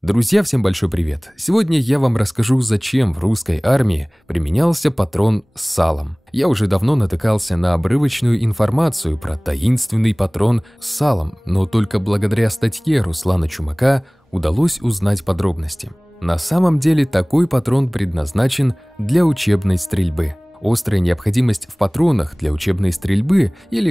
Друзья, всем большой привет! Сегодня я вам расскажу, зачем в русской армии применялся патрон с салом. Я уже давно натыкался на обрывочную информацию про таинственный патрон с салом, но только благодаря статье Руслана Чумака удалось узнать подробности. На самом деле такой патрон предназначен для учебной стрельбы. Острая необходимость в патронах для учебной стрельбы, или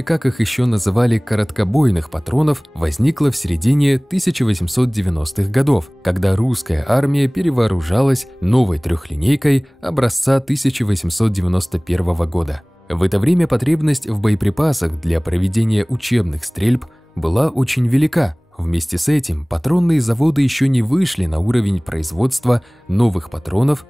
как их еще называли короткобойных патронов, возникла в середине 1890-х годов, когда русская армия перевооружалась новой трехлинейкой образца 1891 года. В это время потребность в боеприпасах для проведения учебных стрельб была очень велика, Вместе с этим патронные заводы еще не вышли на уровень производства новых патронов,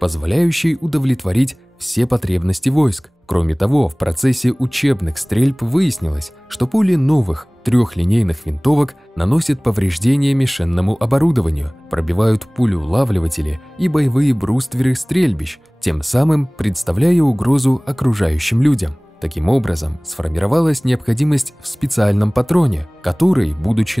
позволяющий удовлетворить все потребности войск. Кроме того, в процессе учебных стрельб выяснилось, что пули новых трехлинейных винтовок наносят повреждения мишенному оборудованию, пробивают пулеулавливатели и боевые брустверы стрельбищ, тем самым представляя угрозу окружающим людям. Таким образом, сформировалась необходимость в специальном патроне, который, будучи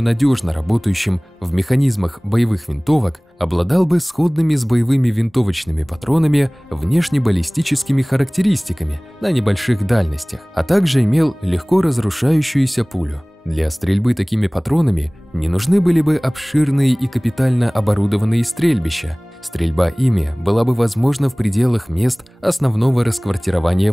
надежно работающим в механизмах боевых винтовок, обладал бы сходными с боевыми винтовочными патронами внешнебаллистическими характеристиками на небольших дальностях, а также имел легко разрушающуюся пулю. Для стрельбы такими патронами не нужны были бы обширные и капитально оборудованные стрельбища. Стрельба ими была бы возможна в пределах мест основного расквартирования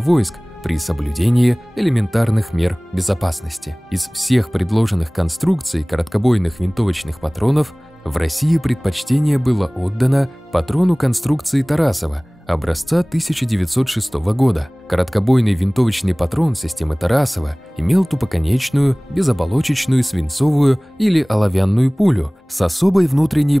войск при соблюдении элементарных мер безопасности. Из всех предложенных конструкций короткобойных винтовочных патронов в России предпочтение было отдано патрону конструкции Тарасова – образца 1906 года. Короткобойный винтовочный патрон системы Тарасова имел тупоконечную, безоболочечную свинцовую или оловянную пулю с особой внутренней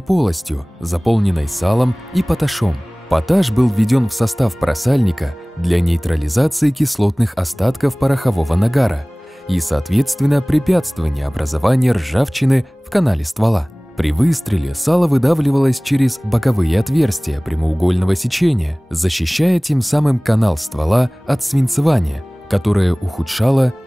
полостью, заполненной салом и поташом. Поташ был введен в состав просальника для нейтрализации кислотных остатков порохового нагара и, соответственно, препятствования образования ржавчины в канале ствола. При выстреле сало выдавливалось через боковые отверстия прямоугольного сечения, защищая тем самым канал ствола от свинцевания, которое ухудшало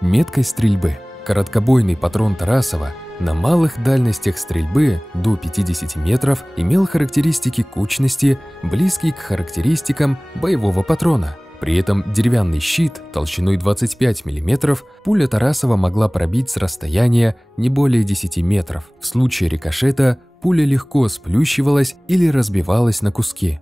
меткость стрельбы. Короткобойный патрон Тарасова на малых дальностях стрельбы до 50 метров имел характеристики кучности, близкие к характеристикам боевого патрона – при этом деревянный щит толщиной 25 мм пуля Тарасова могла пробить с расстояния не более 10 метров. В случае рикошета пуля легко сплющивалась или разбивалась на куски.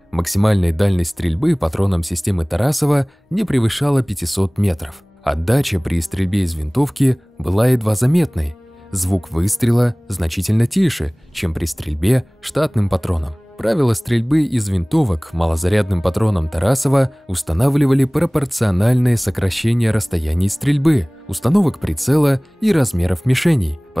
Максимальная дальность стрельбы патроном системы Тарасова не превышала 500 метров. Отдача при стрельбе из винтовки была едва заметной. Звук выстрела значительно тише, чем при стрельбе штатным патроном. Правила стрельбы из винтовок малозарядным патроном Тарасова устанавливали пропорциональное сокращение расстояний стрельбы, установок прицела и размеров мишеней по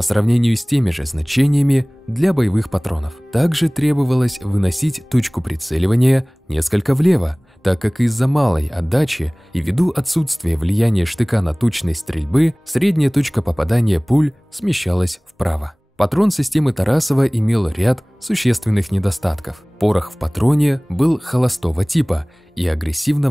сравнению с теми же значениями для боевых патронов. Также требовалось выносить точку прицеливания несколько влево, так как из-за малой отдачи и ввиду отсутствия влияния штыка на точность стрельбы, средняя точка попадания пуль смещалась вправо. Патрон системы Тарасова имел ряд существенных недостатков. Порох в патроне был холостого типа и агрессивно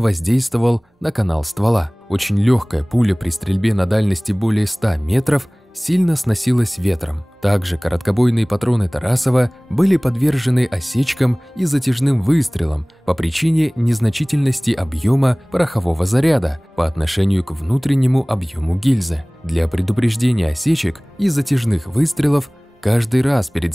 воздействовал на канал ствола. Очень легкая пуля при стрельбе на дальности более 100 метров сильно сносилась ветром. Также короткобойные патроны Тарасова были подвержены осечкам и затяжным выстрелам по причине незначительности объема порохового заряда по отношению к внутреннему объему гильзы. Для предупреждения осечек и затяжных выстрелов каждый раз перед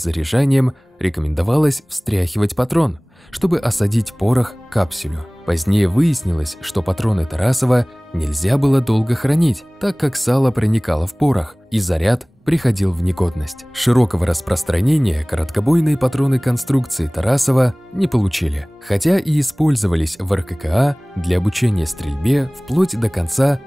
заряжанием рекомендовалось встряхивать патрон, чтобы осадить порох капсулю. Позднее выяснилось, что патроны Тарасова нельзя было долго хранить, так как сало проникало в порох, и заряд приходил в негодность. Широкого распространения короткобойные патроны конструкции Тарасова не получили, хотя и использовались в РККА для обучения стрельбе вплоть до конца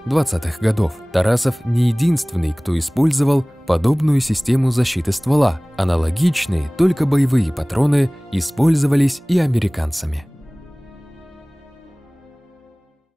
20-х годов. Тарасов не единственный, кто использовал подобную систему защиты ствола. Аналогичные, только боевые патроны использовались и американцами.